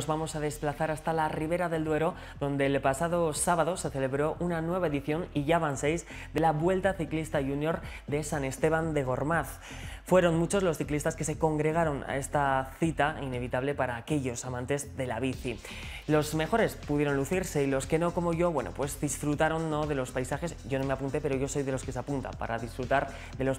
Nos vamos a desplazar hasta la Ribera del Duero, donde el pasado sábado se celebró una nueva edición, y ya van seis, de la Vuelta Ciclista Junior de San Esteban de Gormaz. Fueron muchos los ciclistas que se congregaron a esta cita inevitable para aquellos amantes de la bici. Los mejores pudieron lucirse y los que no, como yo, bueno, pues disfrutaron ¿no? de los paisajes. Yo no me apunté, pero yo soy de los que se apunta para disfrutar de los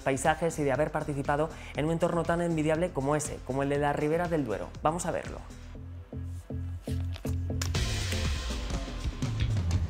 paisajes y de haber participado en un entorno tan envidiable como ese, como el de la Ribera del Duero. Vamos a verlo.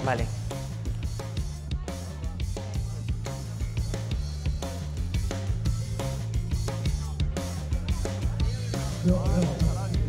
Vale.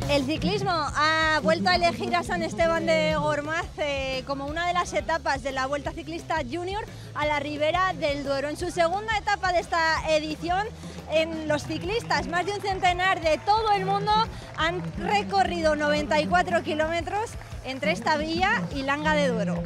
El ciclismo ha vuelto a elegir a San Esteban de Gormaz eh, como una de las etapas de la Vuelta Ciclista Junior a la Ribera del Duero. En su segunda etapa de esta edición, en los ciclistas, más de un centenar de todo el mundo han recorrido 94 kilómetros entre esta villa y Langa de Duero.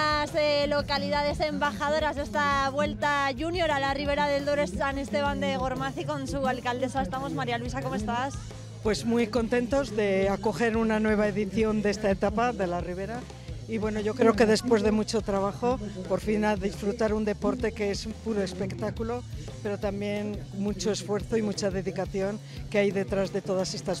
Las localidades embajadoras de esta vuelta junior a la Ribera del Duero es San Esteban de Gormaz y con su alcaldesa estamos. María Luisa, ¿cómo estás? Pues muy contentos de acoger una nueva edición de esta etapa de la Ribera y bueno, yo creo que después de mucho trabajo, por fin a disfrutar un deporte que es un puro espectáculo, pero también mucho esfuerzo y mucha dedicación que hay detrás de todas estas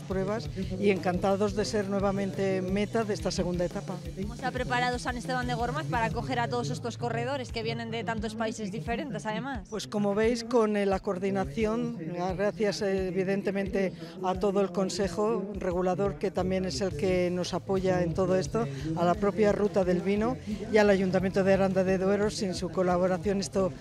pruebas y encantados de ser nuevamente meta de esta segunda etapa. ¿Cómo se ha preparado San Esteban de Gormaz para acoger a todos estos corredores que vienen de tantos países diferentes además? Pues como veis, con la coordinación, gracias evidentemente a todo el Consejo Regulador que también es el que nos apoya en todo esto, a la propia Ruta del Vino y al Ayuntamiento de Aranda de Duero. Sin su colaboración esto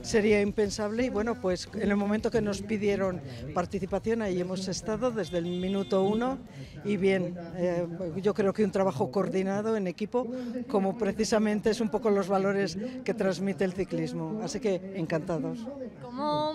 sería impensable y bueno, pues en el momento que nos pidieron participación ahí hemos estado desde el minuto uno y bien, eh, yo creo que un trabajo coordinado en equipo como precisamente es un poco los valores que transmite el ciclismo. Así que encantados. ¿Cómo,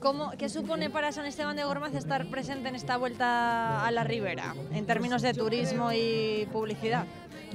cómo, ¿Qué supone para San Esteban de Gormaz estar presente en esta vuelta a la Ribera en términos de turismo y publicidad?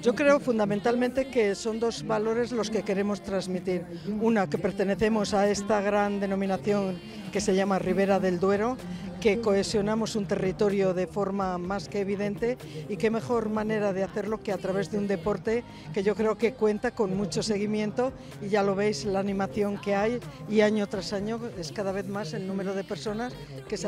Yo creo fundamentalmente que son dos valores los que queremos transmitir. Una, que pertenecemos a esta gran denominación que se llama Ribera del Duero, que cohesionamos un territorio de forma más que evidente y qué mejor manera de hacerlo que a través de un deporte que yo creo que cuenta con mucho seguimiento y ya lo veis la animación que hay y año tras año es cada vez más el número de personas que se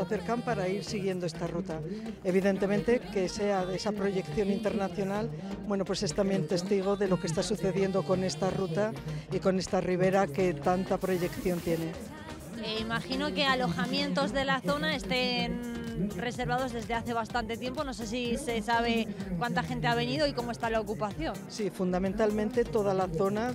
acercan para ir siguiendo esta ruta. Evidentemente que sea esa proyección internacional, bueno pues es también testigo de lo que está sucediendo con esta ruta y con esta ribera que tanta proyección tiene. Eh, imagino que alojamientos de la zona estén reservados desde hace bastante tiempo. No sé si se sabe cuánta gente ha venido y cómo está la ocupación. Sí, fundamentalmente toda la zona,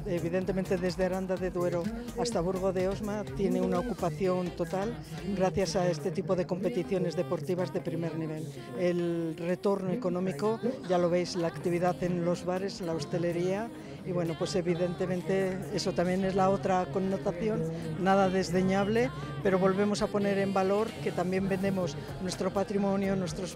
evidentemente desde Aranda de Duero hasta Burgo de Osma, tiene una ocupación total gracias a este tipo de competiciones deportivas de primer nivel. El retorno económico, ya lo veis, la actividad en los bares, la hostelería y bueno, pues evidentemente eso también es la otra connotación, nada desdeñable, pero volvemos a poner en valor que también vendemos nuestro patrimonio, nuestros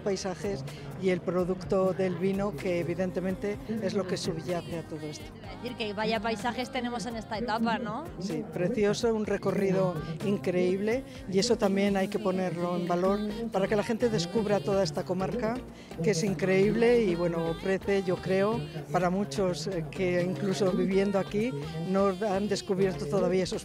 paisajes y el producto del vino, que evidentemente es lo que subyace a todo esto. Es decir, que vaya paisajes tenemos en esta etapa, ¿no? Sí, precioso, un recorrido increíble y eso también hay que ponerlo en valor para que la gente descubra toda esta comarca, que es increíble y bueno, ofrece, yo creo, para muchos eh, que incluso viviendo aquí no han descubierto todavía esos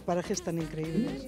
parajes tan increíbles.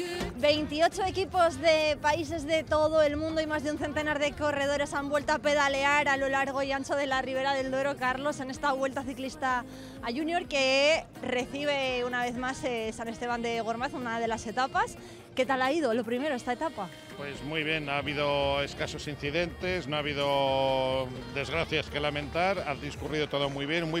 28 equipos de países de todo el mundo y más de un centenar de corredores han vuelto a pedalear a lo largo y ancho de la Ribera del Duero, Carlos, en esta vuelta ciclista a Junior que recibe una vez más eh, San Esteban de Gormaz, una de las etapas. ¿Qué tal ha ido lo primero esta etapa? Pues muy bien, ha habido escasos incidentes, no ha habido desgracias que lamentar, ha discurrido todo muy bien, muy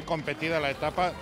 competida la etapa.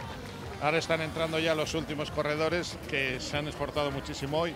Ahora están entrando ya los últimos corredores que se han esforzado muchísimo hoy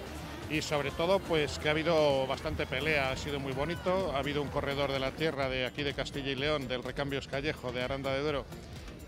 y sobre todo pues que ha habido bastante pelea, ha sido muy bonito, ha habido un corredor de la tierra de aquí de Castilla y León, del Recambios Callejo de Aranda de Duero,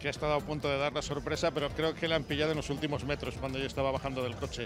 que ha estado a punto de dar la sorpresa, pero creo que le han pillado en los últimos metros cuando yo estaba bajando del coche.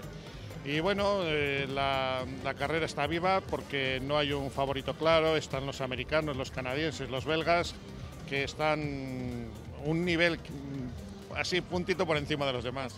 Y bueno, eh, la, la, carrera está viva porque no hay un favorito claro, están los americanos, los canadienses, los belgas, que están un nivel así puntito por encima de los demás.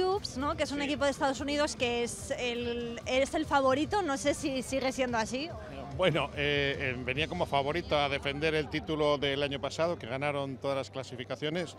Tubes, ¿no? que es un Sí. equipo de Estados Unidos que es el, es el favorito, no sé si sigue siendo así. Bueno, eh, eh, venía como favorito a defender el título del año pasado, que ganaron todas las clasificaciones.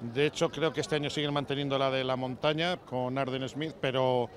De hecho, creo que este año siguen manteniendo la de la montaña con Arden Smith, pero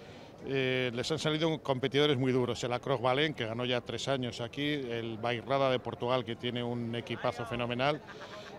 eh, les han salido competidores muy duros. El Acroc Valen, que ganó ya tres años aquí, el Bairrada de Portugal, que tiene un equipazo fenomenal.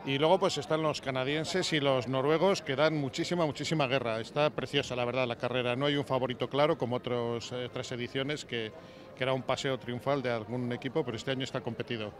Y luego pues están los canadienses y los noruegos que dan muchísima, muchísima guerra. Está preciosa la verdad la carrera. No hay un favorito claro como otros, eh, otras ediciones que, que era un paseo triunfal de algún equipo, pero este año está competido.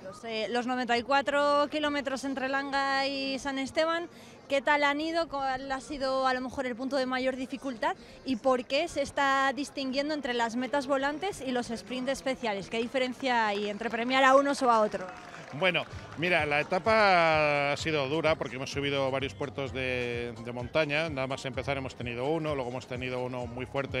Los, eh, los 94 kilómetros entre Langa y San Esteban, ¿qué tal han ido? ¿Cuál ha sido a lo mejor el punto de mayor dificultad? ¿Y por qué se está distinguiendo entre las metas volantes y los sprints especiales? ¿Qué diferencia hay entre premiar a unos o a otros? Bueno, mira, la etapa ha sido dura porque hemos subido varios puertos de, de, montaña. Nada más empezar hemos tenido uno, luego hemos tenido uno muy fuerte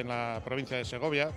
en la provincia de Segovia,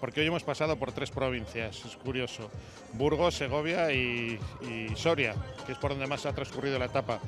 porque hoy hemos pasado por tres provincias, es curioso. Burgos, Segovia y, y Soria, que es por donde más ha transcurrido la etapa.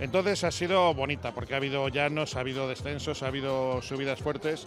Entonces ha sido bonita porque ha habido llanos, ha habido descensos, ha habido subidas fuertes.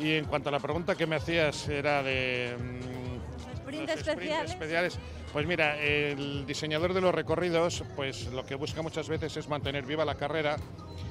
Y en cuanto a la pregunta que me hacías era de... Los sprints los especiales. especiales. Pues mira, el diseñador de los recorridos, pues lo que busca muchas veces es mantener viva la carrera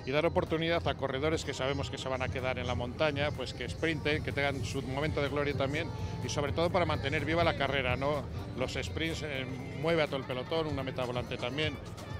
y dar oportunidad a corredores que sabemos que se van a quedar en la montaña, pues que sprinten, que tengan su momento de gloria también y sobre todo para mantener viva la carrera, ¿no? Los sprints eh, mueve a todo el pelotón, una meta volante también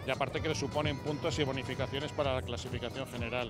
y aparte que le suponen puntos y bonificaciones para la clasificación general.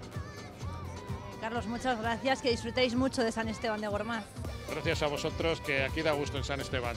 Carlos, muchas gracias, que disfrutéis mucho de San Esteban de Gormaz. Gracias a vosotros, que aquí da gusto en San Esteban.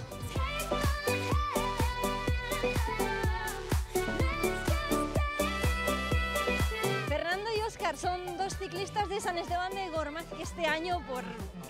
Ciclistas de San Esteban de Gormaz que este año, por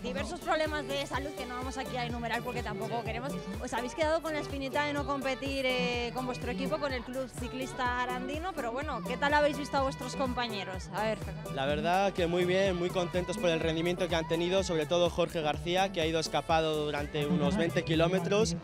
diversos problemas de salud que no vamos aquí a enumerar porque tampoco queremos, os habéis quedado con la espinita de no competir eh, con vuestro equipo, con el Club Ciclista Arandino, pero bueno, ¿qué tal habéis visto a vuestros compañeros? A ver. La verdad que muy bien, muy contentos por el rendimiento que han tenido, sobre todo Jorge García, que ha ido escapado durante unos 20 kilómetros.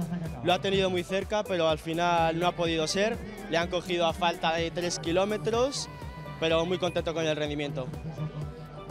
Lo ha tenido muy cerca, pero al final no ha podido ser. Le han cogido a falta de 3 kilómetros, pero muy contento con el rendimiento.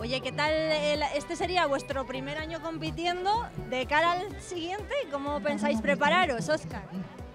Oye, ¿qué tal? el- este sería vuestro primer año compitiendo. De cara al siguiente, ¿cómo pensáis prepararos, Óscar?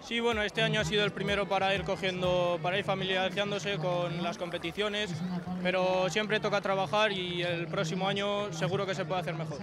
Sí, bueno, este año ha sido el primero para ir cogiendo, para ir familiarizándose con las competiciones, pero siempre toca trabajar y el próximo año seguro que se puede hacer mejor.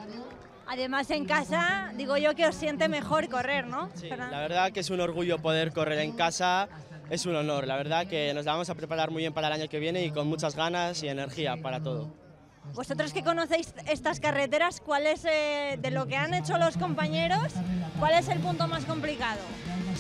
Además, en casa, digo yo que os siente mejor correr, ¿no? Sí, la verdad que es un orgullo poder correr en casa, es un honor. La verdad que nos vamos a preparar muy bien para el año que viene y con muchas ganas y energía para todo. Vosotros que conocéis estas carreteras, ¿cuál es, eh, de lo que han hecho los compañeros, cuál es el punto más complicado?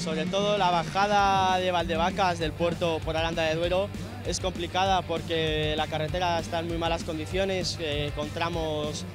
Sobre todo la bajada de Valdevacas del puerto por Aranda de Duero es complicada porque la carretera está en muy malas condiciones, eh, con tramos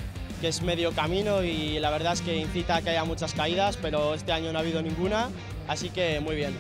que es medio camino y la verdad es que incita a que haya muchas caídas, pero este año no ha habido ninguna, así que muy bien.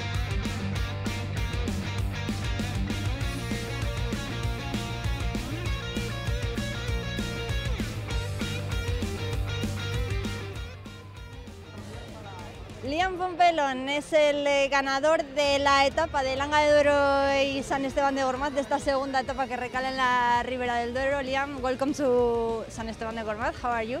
Liam Pompelón es el eh, ganador de la etapa de Langa de Duero y San Esteban de Gormaz, de esta segunda etapa que recala en la Ribera del Duero. Liam, welcome to San Esteban de Gormaz. How are you?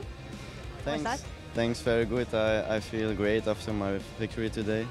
¿Cómo estás? Thanks, very good. I, I feel great after my victory today.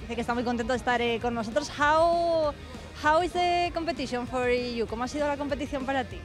Dice que está muy contento de estar eh, con nosotros. How, how is the competition for you? ¿Cómo ha sido la competición para ti?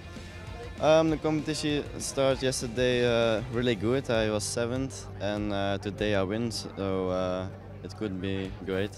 Um, the competition started yesterday uh, really good. I was seventh, and uh, today I win, so uh, it could be great.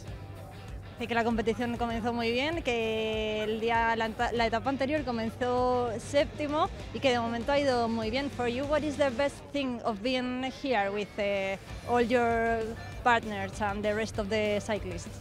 Dice que la competición comenzó muy bien, que el día, la, la etapa anterior comenzó séptimo y que de momento ha ido muy bien. For you, what is the best thing of being here with eh, all your partners and the rest of the cyclists?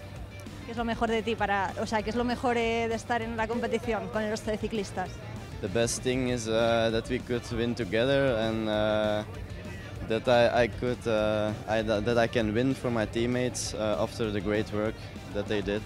¿Qué es lo mejor de ti para, o sea, qué es lo mejor eh, de estar en la competición con el resto de ciclistas? The best thing is uh, that we could win together and uh, that I, I could uh, I, that I can win for my teammates uh, after the great work that they did.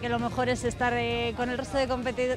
Que lo mejor es estar eh, con el resto de,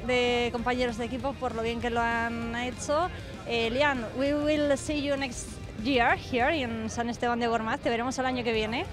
de compañeros de equipo por lo bien que lo han hecho. Eh, Lian, we will see you next year here in San Esteban de Gormaz. Te veremos el año que viene.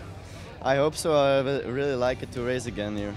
I hope so. I really like it to race again here.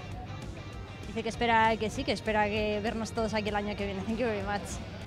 Dice que espera que sí, que espera que vernos todos aquí el año que viene. Thank you very much.